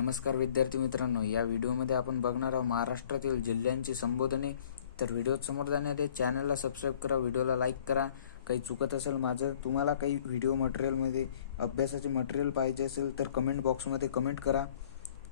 नमस्कार विद्यार्थी मित्रांनो या व्हिडिओमध्ये आपण बघणार आहोत महाराष्ट्रातील जिल्ह्यांची संबोधने. तर व्हिडिओ समोर जाण्याआधी चॅनलला सबस्क्राईब करा व्हिडिओला लाईक करा. काही चुकत असेल माझं तुम्हाला काही व्हिडिओ मटेरियलमध्ये अभ्यासाचे मटेरियल पाहिजे असेल तर कमेंट बॉक्समध्ये कमेंट करा.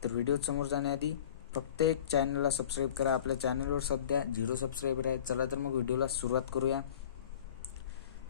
तर व्हिडिओ समोर जाण्याआधी फक्त एक चॅनलला सबस्क्राईब करा. आपल्या चॅनलवर सध्या झिरो सबस्क्राईबर आहेत. चला तर मग व्हिडिओला सुरुवात करूया.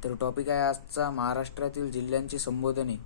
तर टॉपिक आहे आजचा महाराष्ट्रातील जिल्ह्यांची संबोधने.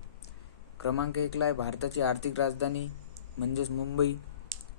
क्रमांक एकला आहे भारताची आर्थिक राजधानी. म्हणजेच मुंबई.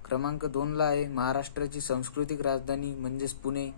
क्रमांक दोनला आहे महाराष्ट्राची सांस्कृतिक राजधानी म्हणजेच पुणे.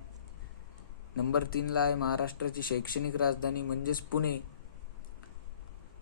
नंबर तीनला आहे महाराष्ट्राची शैक्षणिक राजधानी म्हणजेच पुणे.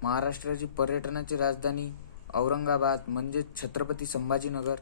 महाराष्ट्राची पर्यटनाची राजधानी औरंगाबाद म्हणजेच छत्रपती संभाजीनगर.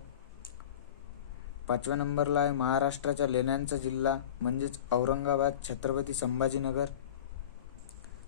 पाचव्या नंबरला आहे महाराष्ट्राच्या लेण्यांचा जिल्हा म्हणजेच औरंगाबाद छत्रपती संभाजीनगर.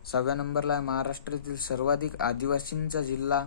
सहाव्या नंबरला आहे महाराष्ट्रातील सर्वाधिक आदिवासींचा जिल्हा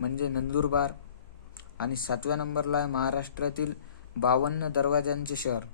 म्हणजे नंदुरबार. आणि सातव्या नंबरला आहे महाराष्ट्रातील बावन्न दरवाजांचे शहर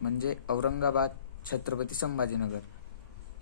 म्हणजे औरंगाबाद छत्रपती संभाजीनगर.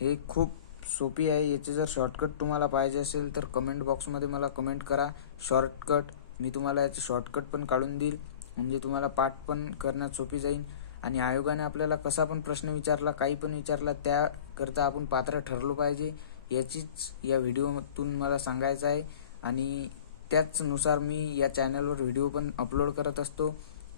हे खूप सोपी आहे. याचे जर शॉर्टकट तुम्हाला पाहिजे असेल तर कमेंट बॉक्समध्ये मला कमेंट करा. शॉर्टकट मी तुम्हाला याचे शॉर्टकट पण काढून देईल. म्हणजे तुम्हाला पाठ पण करण्यात सोपी जाईल. आणि आयोगाने आपल्याला कसा पण प्रश्न विचारला काही पण विचारला त्याकरता आपण पात्र ठरलो पाहिजे. याचीच या व्हिडिओतून मला सांगायचं आहे. आणि त्याचनुसार मी या चॅनलवर व्हिडिओ पण अपलोड करत असतो.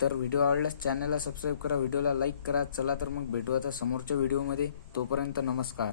तर व्हिडिओ आवडल्यास चॅनलला सबस्क्राईब करा व्हिडिओला लाईक करा. चला तर मग भेटू आता समोरच्या व्हिडिओमध्ये. तोपर्यंत नमस्कार.